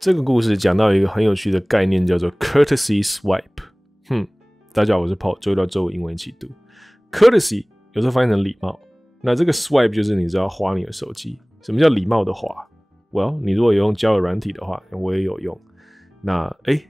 这个故事讲到一个很有趣的概念，叫做 courtesy swipe。哼，大家好，我是 Paul，周一到周五英文一起读。courtesy 有时候翻译成礼貌，那这个 swipe 就是你知道划你的手机。什么叫礼貌的划？Well，你如果有用交友软体的话，我也有用。那哎，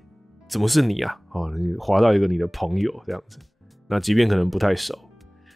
怎么是你啊？哦，你划到一个你的朋友这样子，那即便可能不太熟，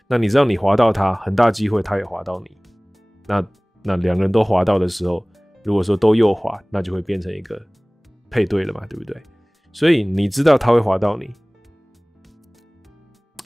那你知道你划到他，很大机会他也划到你。那那两个人都划到的时候。如果说都右滑，那就会变成一个配对了嘛，对不对？所以你知道他会滑到你，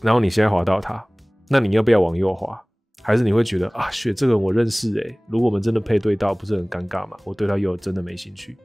然后你现在滑到他，那你要不要往右滑？还是你会觉得啊，雪这个人我认识诶，如果我们真的配对到，不是很尴尬嘛？我对他又真的没兴趣。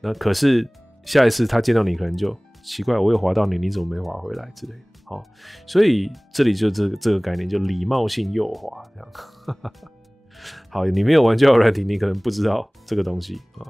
那可是下一次他见到你，可能就奇怪，我又滑到你，你怎么没滑回来之类的？好，所以这里就这个这个概念，就礼貌性右滑这样。好，你没有玩交友软体，你可能不知道这个东西啊，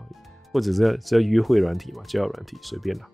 或者是叫约会软体嘛，交友软体随便啦。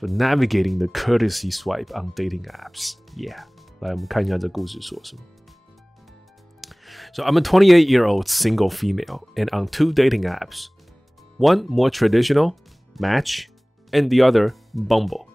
So navigating the courtesy swipe on dating apps, yeah。来，我们看一下这故事说什么。So I'm a 28-year-old single female and on two dating apps, one more traditional, Match, and the other Bumble.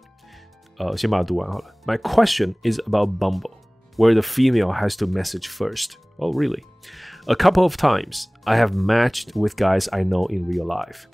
呃，先把它读完好了。My question is about Bumble, where the female has to message first. Oh, really? A couple of times, I have matched with guys I know in real life,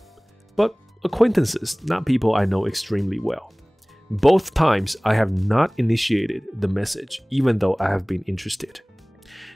but acquaintances, not people I know extremely well. Both times, I have not initiated the message, even though I have been interested.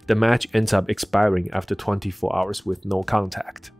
The match ends up expiring after 24 hours with no contact.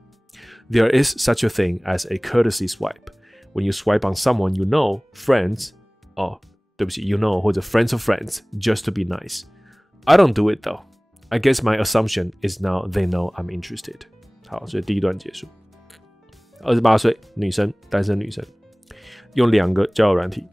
There is such a thing as a courtesy swipe. When you swipe on someone you know, friends, oh, you know, or the friends of friends, just to be nice. I don't do it though. I guess my assumption is now they know I'm interested。好，所以第一段结束。二十八岁女生，单身女生，用两个交友软体，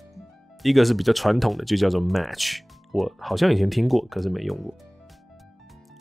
一个是比较传统的，就叫做 Match，我好像以前听过，可是没用过。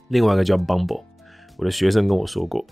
另外一个叫 Bumble，我的学生跟我说过，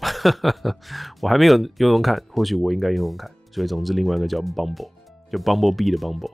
我还没有用用看，或许我应该用用看。所以总之，另外一个叫 Bumble，就 Bumble B 的 Bumble。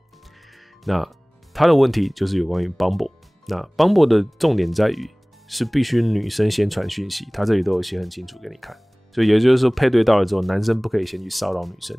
那他的问题就是有关于 Bumble。那 Bumble 的重点在于。是必须女生先传讯息，他这里都有写很清楚给你看，所以也就是说配对到了之后，男生不可以先去骚扰女生，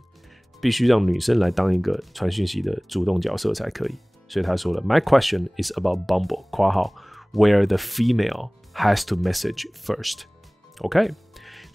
必须让女生来当一个传讯息的主动角色才可以。所以他说了，My question is about Bumble（ 括号 where the female has to message first），OK？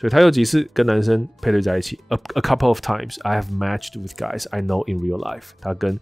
所以他有几次跟男生配对在一起，a a couple of times I have matched with guys I know in real life。他跟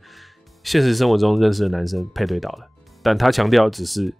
现实生活中认识的男生配对到了，但他强调只是。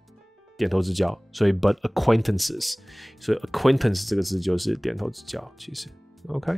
点头之交，所以 but acquaintances，所以 acquaintance 这个字就是点头之交。其实，OK，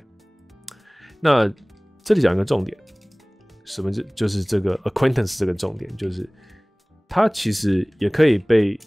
那这里讲一个重点，什么就就是这个 acquaintance 这个重点，就是它其实也可以被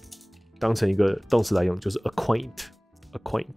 当成一个动词来用，就是 acquaint，acquaint。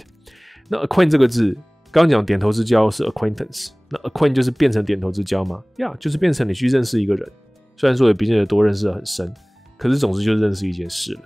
那 acquaint 这个字，刚刚讲点头之交是 acquaintance，那 acquaint 就是变成点头之交吗？呀，就是变成你去认识一个人，虽然说也不见得多认识的很深，可是总之就认识一件事了。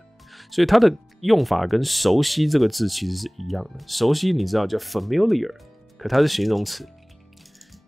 所以它的用法跟熟悉这个字其实是一样的。熟悉你知道叫 familiar，可它是形容词。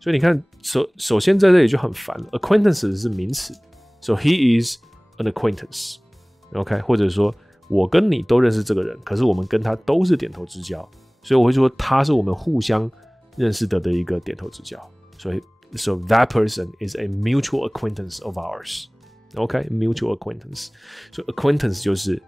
所以你看，首首先在这里就很烦了。acquaintance 是名词，so he is an acquaintance，OK？或者说我跟你都认识这个人，可是我们跟他都是点头之交，所以我会说他是我们互相认识的的一个点头之交。所以，so that person is a mutual acquaintance of ours，OK？mutual acquaintance，所以 acquaintance 就是。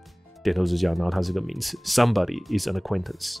点头之交，然后它是个名词，somebody is an acquaintance。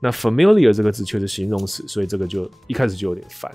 那 familiar 这个字却是形容词，所以这个就一开始就有点烦。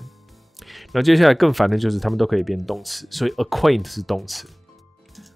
那接下来更烦的就是它们都可以变动词，所以 acquaint 是动词，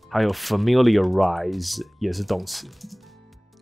还有 familiarize 也是动词。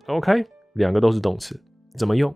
OK，两个都是动词，怎么用？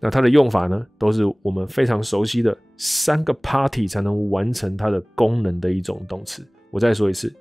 那它的用法呢，都是我们非常熟悉的三个 party 才能完成它的功能的一种动词。我再说一次，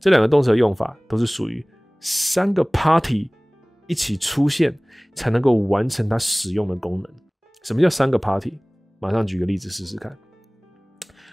这两个动词的用法都是属于。三个 party 一起出现才能够完成它使用的功能。什么叫三个 party？马上举个例子试试看。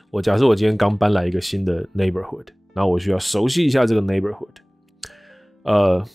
我假设我今天刚搬来一个新的 neighborhood，然后我需要熟悉一下这个 neighborhood。呃，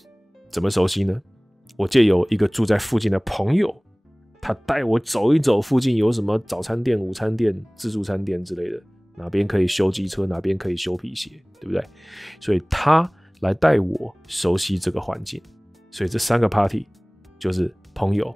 怎么熟悉呢？我借由一个住在附近的朋友，他带我走一走附近有什么早餐店、午餐店、自助餐店之类的，哪边可以修机车，哪边可以修皮鞋，对不对？所以他。来带我熟悉这个环境，所以这三个 party 就是朋友。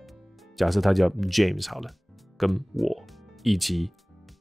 假设他叫 James 好了，跟我以及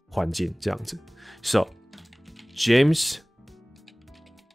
环境这样子。So James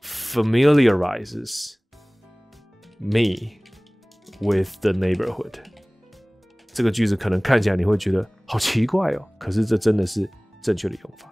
familiarizes me with the neighborhood。这个句子可能看起来你会觉得好奇怪哦，可是这真的是正确的用法。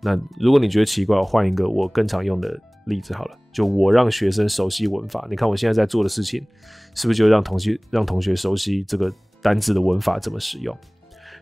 那如果你觉得奇怪，我换一个我更常用的例子好了，就我让学生熟悉文法。你看我现在在做的事情，是不是就让同学让同学熟悉这个单字的文法怎么使用？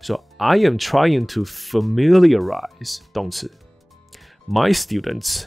So I am trying to familiarize 动词 my students,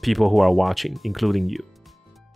people who are watching, including you,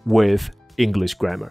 with English grammar。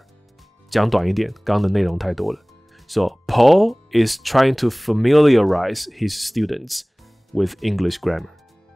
讲短一点，刚刚的内容太多了。So Paul is trying to familiarize his students with English grammar。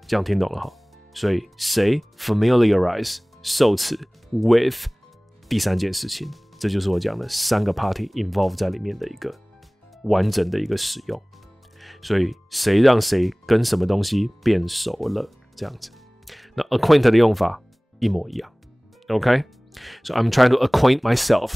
这样听懂了哈？ 所以谁 familiarize 受词 with 第三件事情，这就是我讲的三个 party involve 在里面的一个完整的一个使用。所以谁让谁跟什么东西变熟了，这样子。那 acquaint 的用法一模一样。OK，so I'm trying to acquaint myself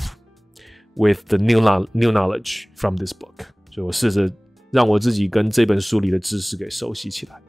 with the new new knowledge from this book。所以我试着让我自己跟这本书里的知识给熟悉起来。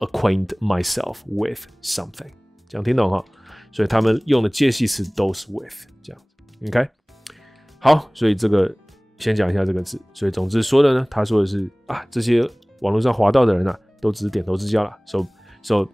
Acquaint myself with something，这样听懂哈？所以他们用的介系词都是 with 这样子，OK？好，所以这个先讲一下这个字。所以总之说的呢，他说的是啊，这些网络上滑到的人啊，都只是点头之交了。So so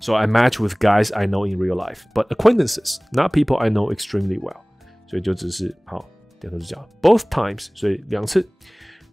so I match with guys I know in real life, but acquaintances, not people I know extremely well。所以就只是好点头之交。Both times，所以两次。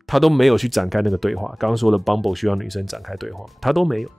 他都没有去展开那个对话。刚刚说的 Bumble 需要女生展开对话，他都没有。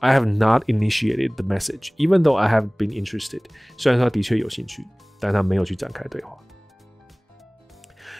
I have not initiated the message, even though I have been interested。虽然他的确有兴趣，但他没有去展开对话。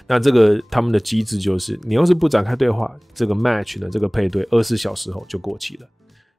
那这个他们的机制就是，你要是不展开对话，这个 match 呢，这个配对二十四小时后就过期了。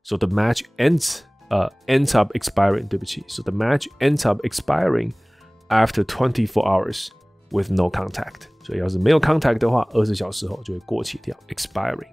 So the match ends, uh, ends up expiring. 对不起，So the match ends up expiring after twenty-four hours With no contact. 所以要是没有 contact 的话，二十小时后就会过期掉，expiring。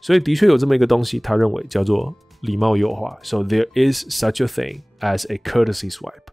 所以的确有这么一个东西，他认为叫做礼貌诱惑。So there is such a thing as a courtesy swipe.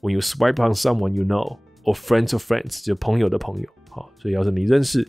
When you swipe on someone you know or friends of friends，就朋友的朋友。好，所以要是你认识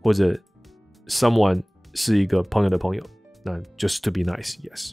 或者 someone 是一个朋友的朋友，那 just to be nice，yes。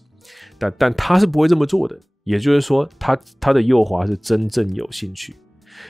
但但他是不会这么做的，也就是说，他他的诱惑是真正有兴趣。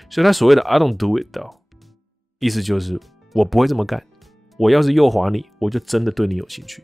所以他所谓的 I don't do it though。意思就是我不会这么干。我要是诱惑你，我就真的对你有兴趣。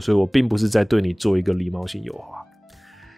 所以我并不是在对你做一个礼貌性诱惑。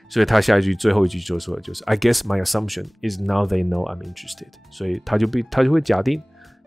所以他下一句最后一句就说就是 I guess my assumption is now they know I'm interested。所以他就被他就会假定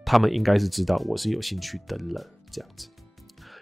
他们应该是知道我是有兴趣的了这样子。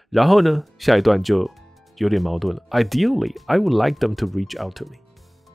然后呢，下一段就有点矛盾了。Ideally, I would like them to reach out to me。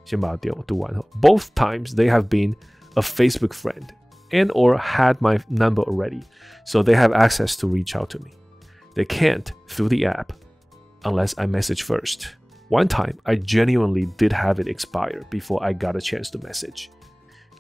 先把它读读完后，Both times they have been a Facebook friend and or had my number already, so they have access to reach out to me. They can't through the app unless I message first. One time, I genuinely did have it expire before I got a chance to message.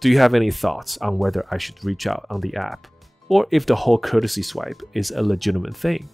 Do you have any thoughts on whether I should reach out on the app or if the whole courtesy swipe is a legitimate thing?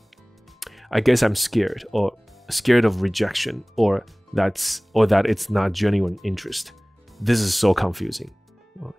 I guess I'm scared or scared of rejection or that's or that it's not genuine interest. This is so confusing.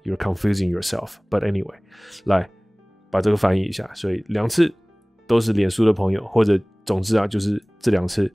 You're confusing yourself. But anyway，来把这个翻译一下。所以两次都是脸书的朋友，或者总之啊，就是这两次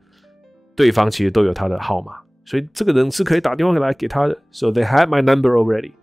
对方其实都有他的号码，所以这个人是可以打电话来给他的。So they have my number already.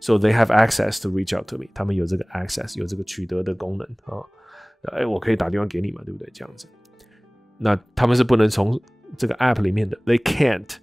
So they have access to reach out to me. 他们有这个 access，有这个取得的功能啊。哎，我可以打电话给你嘛，对不对？这样子。那他们是不能从这个 app 里面的。They can't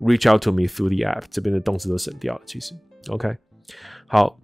reach out to me through the app。这边的动词都省掉了，其实。OK，好，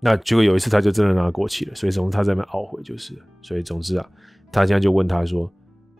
那结果有一次他就真的拿过期了，所以从他在那边懊悔就是，所以总之啊，他现在就问他说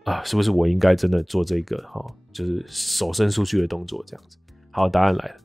啊，是不是我应该真的做这个哈，就是手伸出去的动作这样子？好，答案来了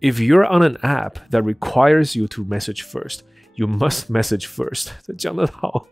，If you're on an app that requires you to message first, you must message first。这讲的好，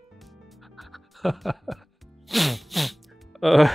呃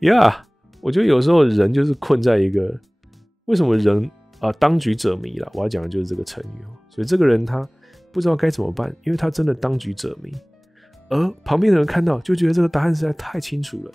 ，Yeah，我觉得有时候人就是困在一个，为什么人？啊，当局者迷了，我要讲的就是这个成语哦。所以这个人他不知道该怎么办，因为他真的当局者迷，而旁边的人看到就觉得这个答案实在太清楚了。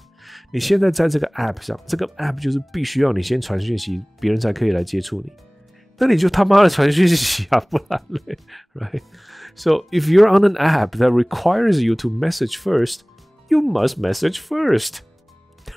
你现在在这个 app 上，这个 app 就是必须要你先传讯息，别人才可以来接触你。那你就他妈的传讯息啊，不然嘞，right？So if you're on an app that requires you to message first, you must message first.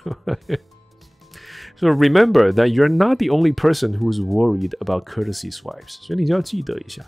so remember that you're not the only person who's worried about courtesy swipes. 所以你就要记得一下，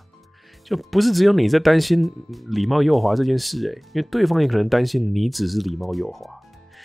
就不是只有你在担心礼貌右滑这件事诶，因为对方也可能担心你只是礼貌右滑，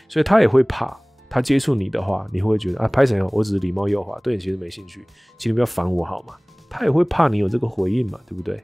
所以他也会怕。他接触你的话，你会觉得啊，拍成我只是礼貌右滑，对你其实没兴趣，请你不要烦我好吗？他也会怕你有这个回应嘛，对不对？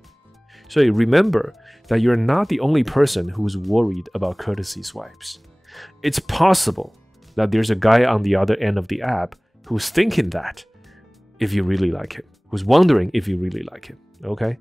所以 remember that you're not the only person who's worried about courtesy swipes. It's possible that there's a guy on the other end of the app who's thinking that if you really like him, who's wondering if you really like him. OK？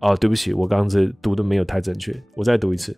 哦，对不起，我刚刚这读的没有太正确，我再读一次。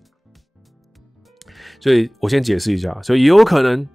所以我先解释一下，所以有可能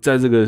在这个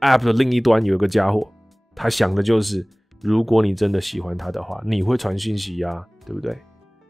app 的另一端有一个家伙，他想的就是如果你真的喜欢他的话，你会传讯息呀，对不对？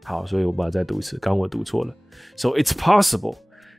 好，所以我把它再读一次，刚我读错了。So it's possible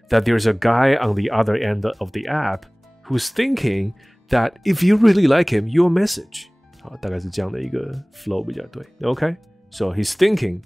that there's a guy on the other end of the app who's thinking that if you really like him, your message。好，大概是这样的一个 flow 比较对。OK，so he's thinking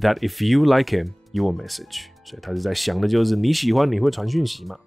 that if you like him, your message。所以他是在想的就是你喜欢你会传讯息嘛？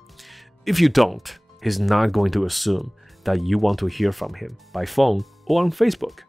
If you don't, he's not going to assume that you want to hear from him by phone or on Facebook。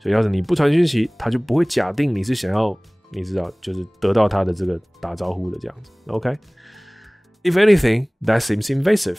所以要是你不传讯息，他就不会假定你是想要，你知道，就是得到他的这个打招呼的这样子。 OK？If anything, that seems invasive。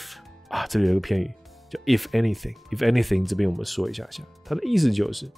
啊，这里有一个片语叫 if anything。If anything，这边我们说一下下，它的意思就是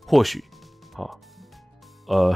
或许，好，呃，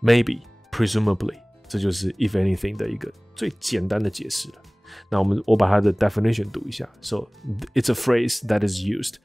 maybe，presumably，这就是 if anything 的一个最简单的解释了。那我们我把它的 definition 读一下。So it's a phrase that is used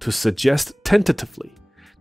to suggest tentatively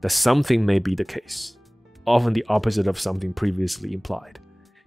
that something may be the case, often the opposite of something previously implied.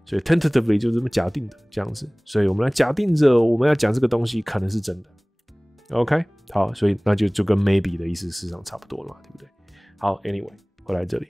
所以 tentatively 就这么假定的这样子，所以我们来假定着我们要讲这个东西可能是真的。OK，好，所以那就就跟 maybe 的意思事实上差不多了嘛，对不对？好，Anyway，回来这里，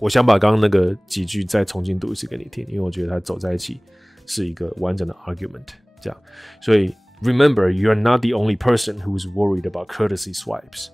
我想把刚刚那个几句再重新读一次给你听，因为我觉得它走在一起是一个完整的 argument。这样，所以 remember you are not the only person who's worried about courtesy swipes.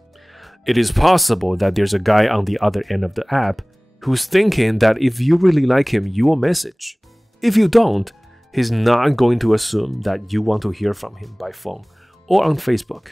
It is possible that there's a guy on the other end of the app who's thinking that if you really like him, you will message. If you don't, he's not going to assume that you want to hear from him by phone or on Facebook.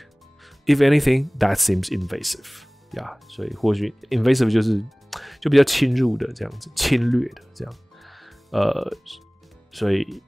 If anything, that seems invasive. 呀、yeah,，所以或许 invasive 就是就比较侵入的这样子，侵略的这样。呃，所以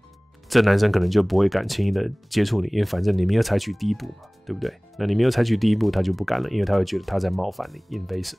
这男生可能就不会敢轻易的接触你，因为反正你没有采取第一步嘛。对不对？那你没有采取第一步，他就不敢了，因为他会觉得他在冒犯你，invasive。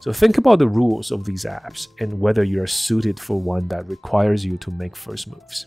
So think about the rules of these apps and whether you are suited for one that requires you to make first moves.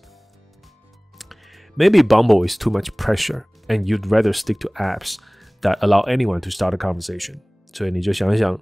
Maybe Bumble is too much pressure and you'd rather stick to apps that allow anyone to start a conversation. 所以你就想一想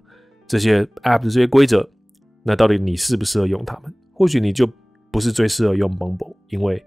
这些 app 的这些规则，那到底你适不适合用它们？或许你就不是最适合用 Bumble，因为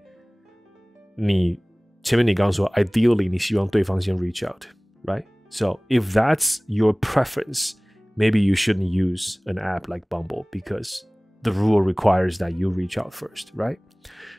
你前面你刚刚说，ideally 你希望对方先 reach out，right？So if that's your preference, maybe you shouldn't use an app like Bumble because the rule requires that you reach out first, right?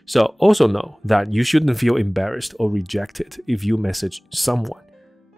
So also know that you shouldn't feel embarrassed or rejected if you message someone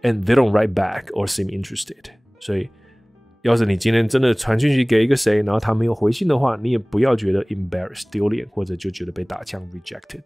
and they don't write back or seem interested. 所以，要是你今天真的传讯息给一个谁，然后他没有回信的话，你也不要觉得 embarrassed 丢脸，或者就觉得被打枪 rejected。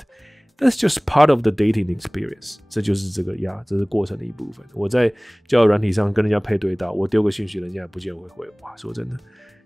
that's just part of the dating experience，这就是这个呀，这是过程的一部分。我在交友软体上跟人家配对到，我丢个信息，人家也不见得会回。哇，说真的，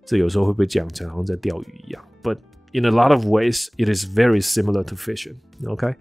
这有时候会被讲成好像在钓鱼一样。But in a lot of ways, it is very similar to fishing. Okay,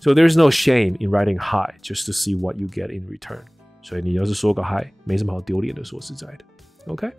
so there's no shame in writing hi just to see what you get in return. 所以你要是说个 hi，没什么好丢脸的。说实在的，OK。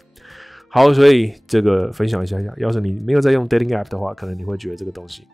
好，所以这个分享一下下，要是你没有在用 dating app 的话，可能你会觉得这个东西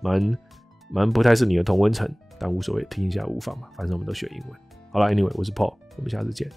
蛮。 蛮不太是你的同温层，但无所谓，听一下无妨嘛，反正我们都学英文。好了，Anyway，我是 Paul，我们下次见。